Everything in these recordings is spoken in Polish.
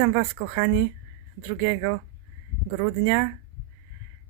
Witam Was, kochani, 2 grudnia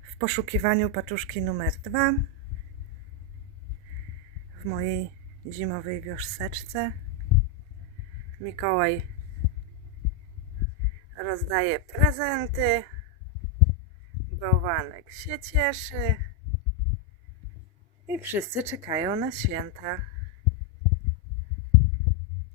w poszukiwaniu paczuszki numer 2 w mojej zimowej wioseczce. Mikołaj rozdaje prezenty, bałwanek się cieszy i wszyscy czekają na święta.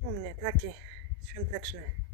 U mnie taki świąteczny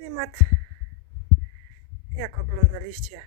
klimat. Jak oglądaliście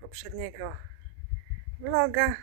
poprzedniego vloga,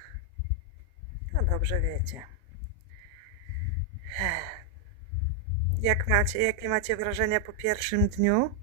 to dobrze wiecie. Jak macie, jakie macie wrażenia po pierwszym dniu,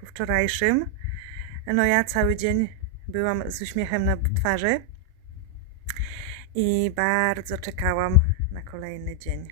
po wczorajszym? No ja cały dzień byłam z uśmiechem na twarzy i bardzo czekałam na kolejny dzień.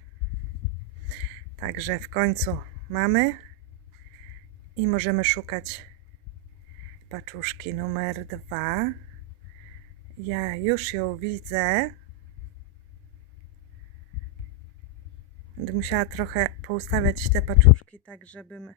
Także w końcu mamy i możemy szukać paczuszki numer dwa. Ja już ją widzę. Będę musiała trochę poustawiać te paczuszki, tak żebym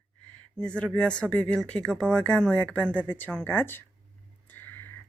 nie zrobiła sobie wielkiego bałaganu, jak będę wyciągać.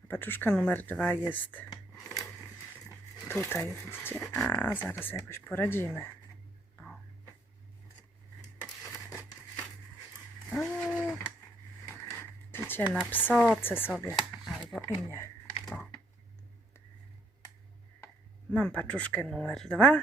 Paczuszka numer dwa jest tutaj, widzicie? A zaraz jakoś poradzimy. O, Tycie na psoce sobie, albo i nie. O. Mam paczuszkę numer dwa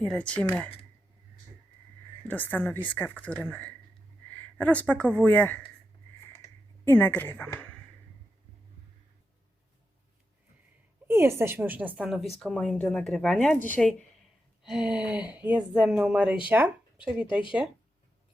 i lecimy do stanowiska, w którym rozpakowuję i nagrywam. I jesteśmy już na stanowisku moim do nagrywania. Dzisiaj e, jest ze mną Marysia. Przywitaj się.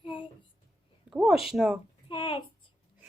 Cześć. Głośno. Cześć.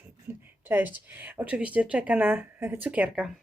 Cześć. Oczywiście czeka na cukierka.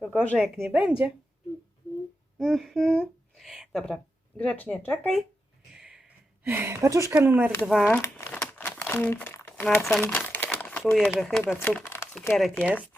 Kogo, jak nie będzie. Mhm. Dobra, grzecznie czekaj. Paczuszka numer dwa. Mm, Macam. Czuję, że chyba cuk- cukierek jest.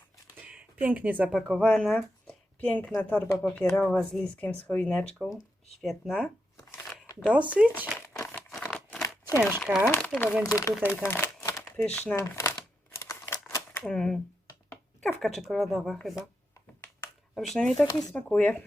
Pięknie zapakowana. Piękna torba papierowa z listkiem z choineczką. Świetna. Dosyć ciężka. Chyba będzie tutaj ta pyszna mm, kawka czekoladowa chyba. A przynajmniej tak mi smakuje.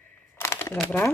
Dobra.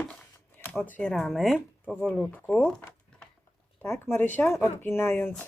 Otwieramy powolutku. Tak, Marysia? Odginając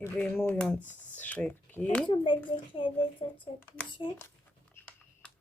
i wyjmując z szybki. Co będzie kiedy zaczepi się?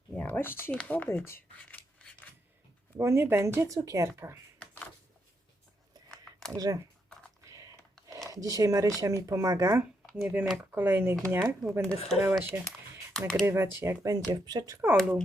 Miałaś cicho być. Bo nie będzie cukierka. Także dzisiaj Marysia mi pomaga. Nie wiem jak w kolejnych dniach, bo będę starała się nagrywać jak będzie w przedszkolu.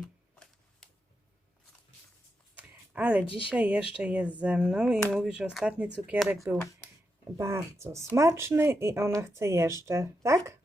Ale dzisiaj jeszcze jest ze mną i mówi, że ostatni cukierek był bardzo smaczny i ona chce jeszcze, tak?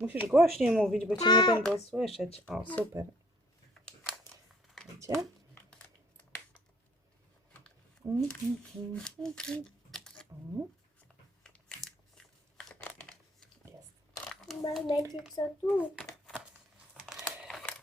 Musisz głośniej mówić, bo cię nie będą słyszeć. O, super. Widzicie? Mhm, mhm, mhm. O. Jest. Chyba będzie co tu.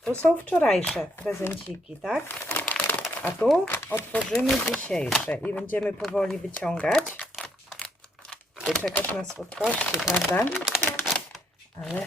Tu są wczorajsze prezenciki, tak? A tu otworzymy dzisiejsze i będziemy powoli wyciągać. Ty czekasz na słodkości, prawda? Ale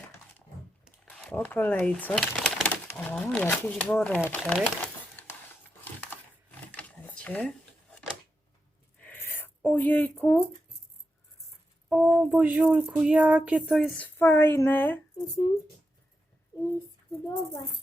po kolei coś. O, jakiś woreczek. Słuchajcie. Ojejku. O, Boziulku, jakie to jest fajne. Mhm. Spodoba się.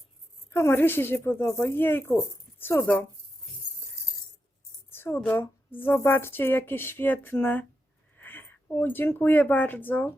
A Marysi się podoba. Jejku, cudo. Cudo. Zobaczcie, jakie świetne. O, dziękuję bardzo.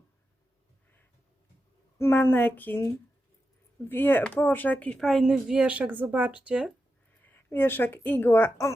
Manekin. Wie, Boże, jaki fajny wieszak, zobaczcie. Wieszak, igła. O,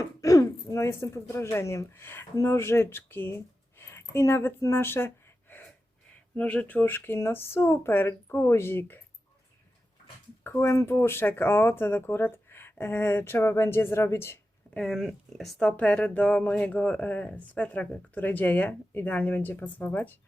no, jestem pod wrażeniem. Nożyczki. I nawet nasze nożyczuszki. No super, guzik. Kłębuszek. O, to akurat e, trzeba będzie zrobić stoper do mojego e, swetra, który dzieje. Idealnie będzie pasować.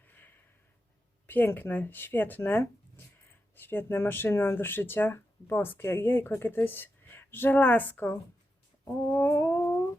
Piękne, świetne. Świetne maszyna do szycia. Boskie. Jejku, jakie to jest żelazko. O,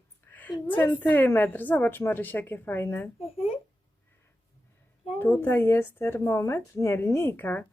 centymetr. Zobacz Marysia, jakie fajne. Mhm. Tutaj jest termometr, nie, linijka.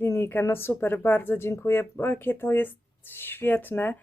Linijka, no super, bardzo dziękuję, bo jakie to jest świetne.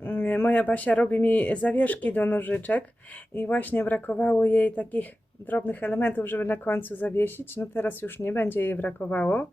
Mm, Moja Basia robi mi zawieszki do nożyczek i właśnie brakowało jej takich drobnych elementów, żeby na końcu zawiesić. No teraz już nie będzie jej brakowało.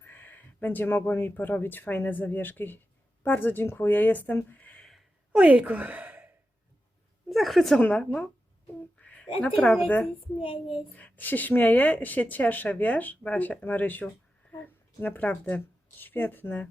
Będzie mogła mi porobić fajne zawieszki. Bardzo dziękuję, jestem, ojejku, zachwycona, no. Naprawdę. się śmiejesz? się śmieję, się cieszę, wiesz, Basia, Marysiu? Tak. Naprawdę, świetne.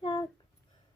Tak.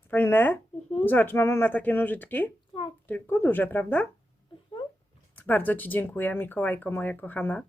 Fajne? Mhm. Zobacz, mama ma takie nożyczki, Tak. tylko duże, prawda? Bardzo Ci dziękuję, Mikołajko moja kochana.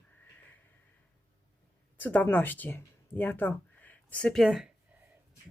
Cudowności. Ja to wsypię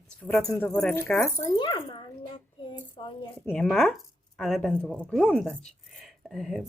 z powrotem do woreczka. Nie ma na telefonie. Nie ma, ale będą oglądać. Em,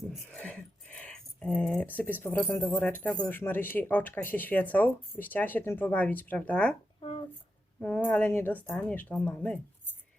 e, Wsypię z powrotem do woreczka, bo już Marysi oczka się świecą. Byś chciała się tym pobawić, prawda? Tak. No, ale nie dostaniesz, to mamy.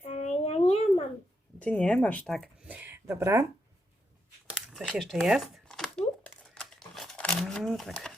Ale ja nie mam. Ty nie masz, tak. Dobra. Coś jeszcze jest? No, tak.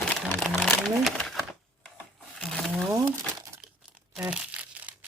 Wyciągamy. Te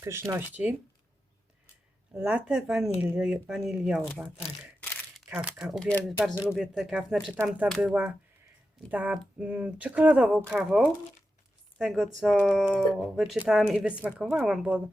pyszności. Latte wanili, waniliowa, tak. Kawka. Bardzo lubię tę kawę. Znaczy tamta była ta mm, czekoladową kawą. Z tego, co wyczytałam i wysmakowałam, bo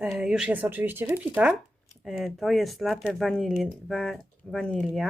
e, już jest oczywiście wypita. E, to jest latte wanili, wa, wanilia.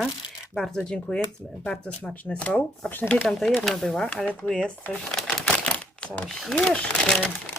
Bardzo dziękuję. Bardzo smaczne są. A przynajmniej tamta jedna była, ale tu jest coś, coś jeszcze.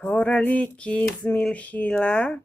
Koraliki z Milhilla.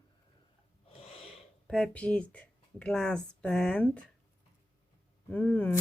Pepit Glass Band. Mm.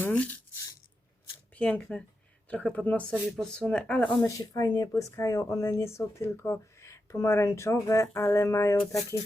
Piękne. Trochę pod nos sobie podsunę, ale one się fajnie błyskają. One nie są tylko pomarańczowe, ale mają taki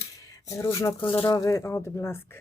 różnokolorowy odblask.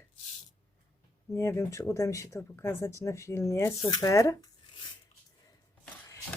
Nie wiem, czy uda mi się to pokazać na filmie. Super.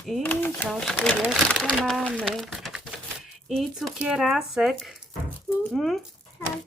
I coś tu jeszcze mamy. I cukierasek. Mm? Tak.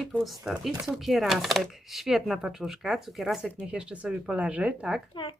I pusto. I cukierasek. Świetna paczuszka. Cukierasek niech jeszcze sobie poleży, tak? Tak.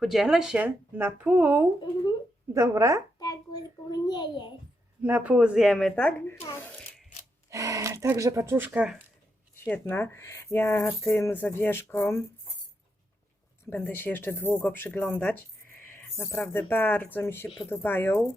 Podzielę się na pół. Mhm. Dobra? Tak łyżką nie jest. Na pół zjemy, tak? Tak. Także paczuszka świetna. Ja tym zawieszkom będę się jeszcze długo przyglądać. Naprawdę bardzo mi się podobają.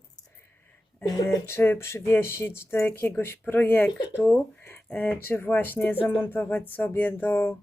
E, czy przywiesić do jakiegoś projektu, e, czy właśnie zamontować sobie do,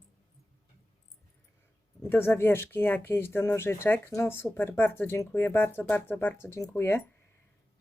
do zawieszki jakiejś, do nożyczek. No super, bardzo dziękuję, bardzo, bardzo, bardzo dziękuję.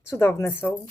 Cudowne są.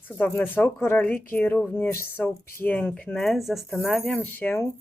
Cudowne są. Koraliki również są piękne. Zastanawiam się,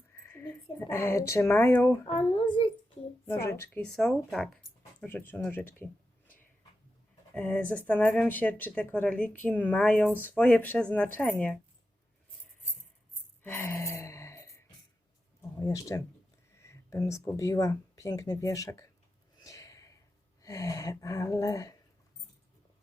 e, czy mają O, nożyczki. nożyczki. Są? Tak, życiu nożyczki. E, Zastanawiam się, czy te koraliki mają swoje przeznaczenie. Ech. O, jeszcze bym zgubiła piękny wieszak. Ech, Ale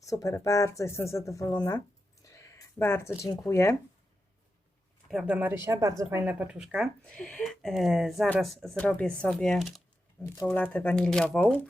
super, bardzo jestem zadowolona. Bardzo dziękuję. Prawda, Marysia? Bardzo fajna paczuszka. E, zaraz zrobię sobie tą latę waniliową.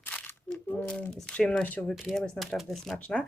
Mm, Z przyjemnością wypiję, bo jest naprawdę smaczna.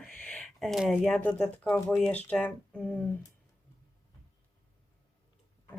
E, Ja dodatkowo jeszcze mm, e,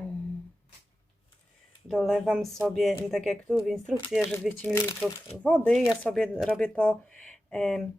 dolewam sobie, tak jak tu w instrukcji, że 200 ml wody, ja sobie robię to em,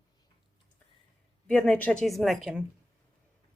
w jednej trzeciej z mlekiem.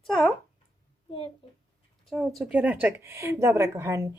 Co? Nie wiem. Co, cukiereczek. Dobra, kochani.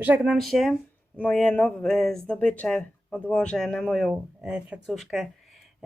Żegnam się. Moje nowe zdobycze odłożę na moją e, tacuszkę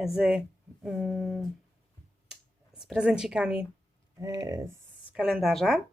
z, mm, z prezencikami e, z kalendarza.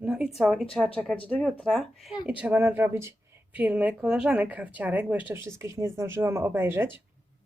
No i co? I trzeba czekać do jutra. I trzeba nadrobić filmy koleżanek kawciarek, bo jeszcze wszystkich nie zdążyłam obejrzeć.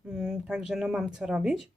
Mm, Także no mam co robić.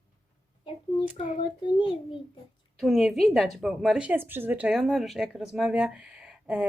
Jak nikogo tu nie widać. tu nie widać, bo Marysia jest przyzwyczajona, że jak rozmawia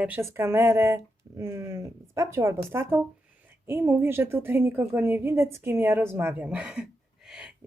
przez kamerę mm, z babcią albo z tatą i mówi, że tutaj nikogo nie widać, z kim ja rozmawiam.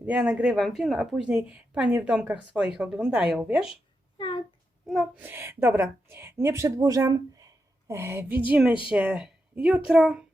Ja nagrywam film, a później panie w domkach swoich oglądają, wiesz? Tak. No, dobra, nie przedłużam. E, Widzimy się jutro.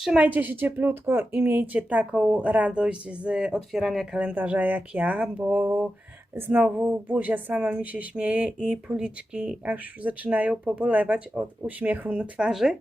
Trzymajcie się cieplutko i miejcie taką radość z otwierania kalendarza jak ja, bo znowu buzia sama mi się śmieje i policzki aż zaczynają pobolewać od uśmiechu na twarzy.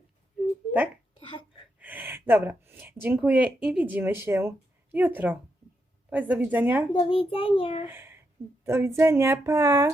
Tak? Tak. Dobra, dziękuję i widzimy się jutro. Powiedz do widzenia. Do widzenia. Do widzenia, pa!